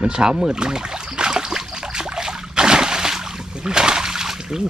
มันเช้ามืดเลยไปดิไปดิ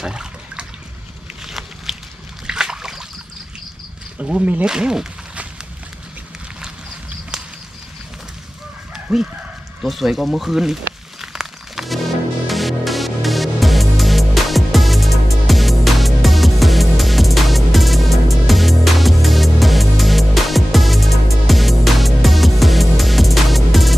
ไปโอ้มีเล็กแล้ววิตัวสวยกว่าเมื่อคืนอีก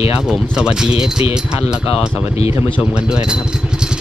ดีครับผม สวัสดีเอฟซีท่านแล้วก็สวัสดีท่านผู้ชมกันด้วยนะครับ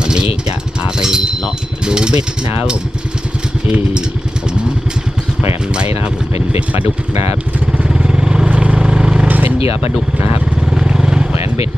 วันนี้จะพาไปเลาะดูเบ็ดนะครับผมที่ผมแขวนไว้นะครับ ผมเป็นเบ็ดปลาดุกนะครับ เป็นเหยื่อปลาดุกนะครับ แขวนเบ็ด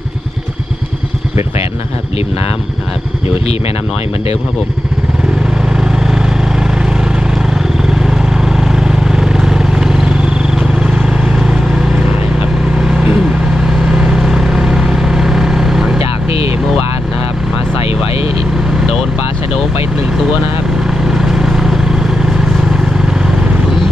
เบ็ดแขวนนะครับ ริมน้ำนะครับ อยู่ที่แม่น้ำน้อยเหมือนเดิมครับผม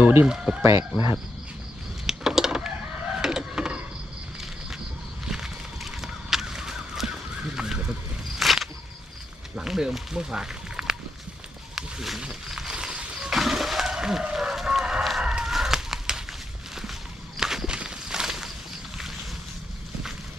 ดูดิ้นแปลกๆนะครับ หลังเดิมเมื่อฝาก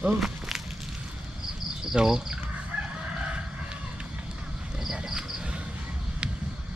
โอ้โด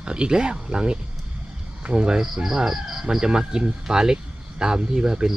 เอาอีกแล้วหลังนี้ งงไปผมว่ามันจะมากินปลาเล็กตามที่ว่าเป็น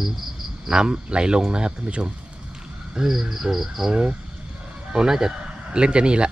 น้ำไหลลงนะครับท่านผู้ชม เออโบเขาเขาน่าจะเล่นจะนี่แหละ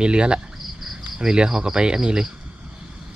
มีเรือละถ้ามีเรือเขาก็ไปอันนี้เลย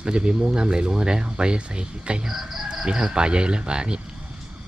มันจะมีม่วงน้ำไหลลงมาได้เอาไปใส่ใกล้ครับมีทางป่าใหญ่และป่านี่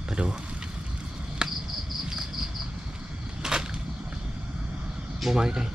ปลาโดม่วงมาใกล้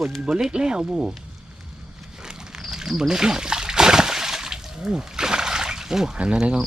บ่บ่เล็กแล้วโบมันบ่เล็กแล้ว โอ้โอ้หันอะไรก็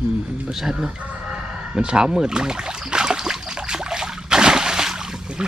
อืมประชัดเนาะมันเช้ามืดแล้วโอ้โห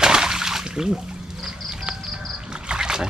โอ้โหไป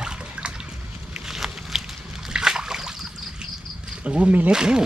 โอ้โหมีเล็กแล้ว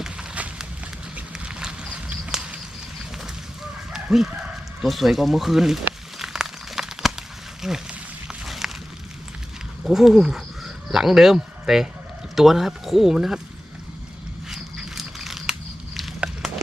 เฮ้ยตัวสวยกว่าเมื่อคืนอีกโอ้โหหลังเดิมแต่อีก ตัวนะครับ คู่มันนะครับ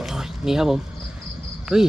โอ้ยนี่ครับผมเฮ้ย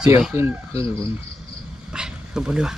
เสียวขึ้นขึ้นหรือบนขึ้นบนดีกว่า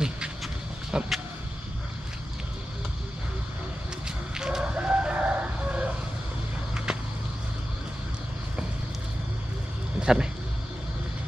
นี่ครับเห็นชัดไหม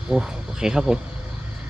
โอ้โอเคครับผม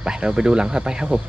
ไปเราไปดูหลังถัดไปครับผม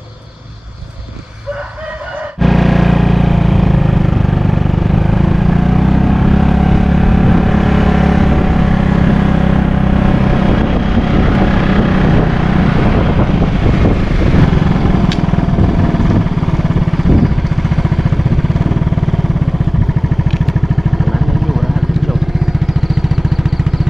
ตรงนั้นยังอยู่นะครับคุณผู้ชม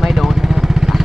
ไม่โดนนะครับอะ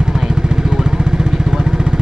ข้างในยังอยู่นะครับยังมีตัวนะครับ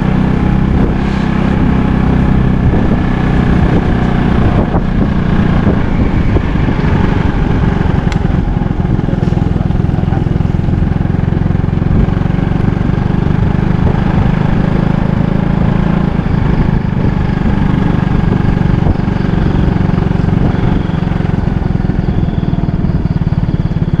ไหน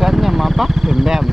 กันอย่ามาปักเห็นแบบ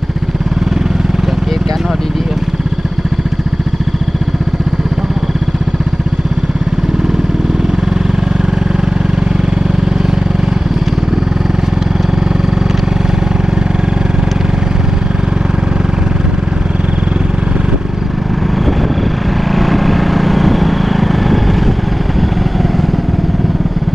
สังเกตกันเอาดีๆครับ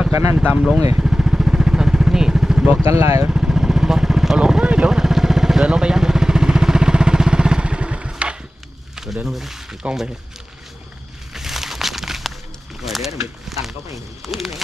ที่ปักกันนั่นต่ำลงเลยนี่บอกกันลายไว้บอกเอาลงไม่เดี๋ยวนะเดินลงไปยังเดี๋ยวเดินลงไปเลยถือกล้องไปเลยเดี๋ยวเดินไปตั้งก็ไปอุ้ยแม่ง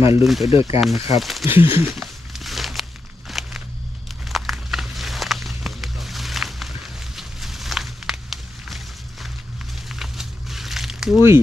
มาลุ้นไปด้วยกันนะครับอุ้ย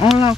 เอาเรา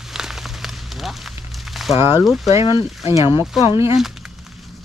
ปลาลุดไปมันอะอย่างมากล้องนี่อัน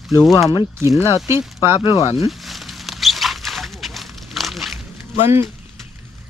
หรือว่ามันกินแล้วติดปลาไปหวันมัน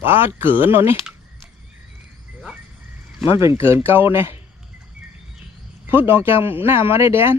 ปลาเกินหน่อยนี่มันเป็นเกินเก่าเนี่ยพุดออกจากหน้ามาได้แดน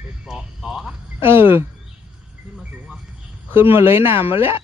เป็นเกาะต่อครับเออขึ้นมาสูงอะขึ้นมาเลยหน้ามาแล้ว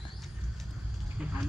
หัน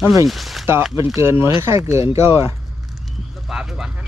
มันเลื้อยมาทางหน้าแล้วอะมันเป็นต่อเป็นเกินมาคล้ายๆเกินเก็อะแล้วป่าไปหวานท่าน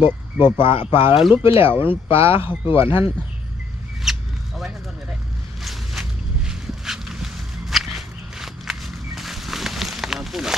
บ่บ่ปลาปลาแล้วลุดไปแล้วมันปลาเขาไปหวานท่านเอาไว้ท่านก่อนก็ได้น้ำพูดเหรอ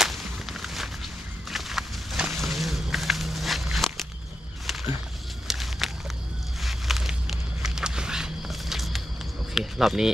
โอเครอบนี้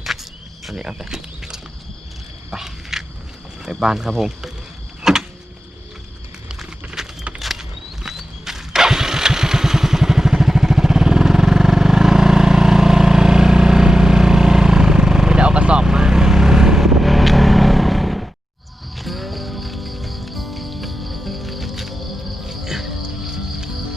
อันนี้เอาไปไปไป บ้านครับผม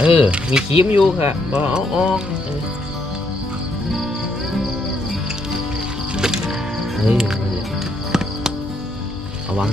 เออ มีครีมอยู่ค่ะบอเอาออกเออเฮ้ยนั่นแหละเอาวาง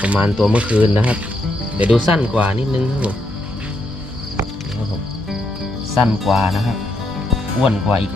ประมาณตัวเมื่อคืนนะครับ เดี๋ยวดูสั้นกว่านิดนึงครับผมครับผมสั้นกว่านะครับ อ้วนกว่าอีก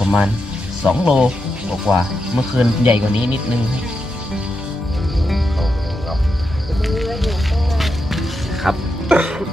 ประมาณ 2 โลกว่าเมื่อคืนใหญ่กว่านี้นิดนึง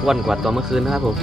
อ้วนกว่าตัวเมื่อคืนนะครับผม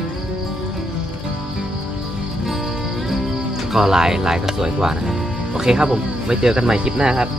ก็ลายลายก็สวยกว่านะครับ โอเคครับผมไว้เจอกันใหม่คลิปหน้าครับ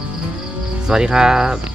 สวัสดีครับ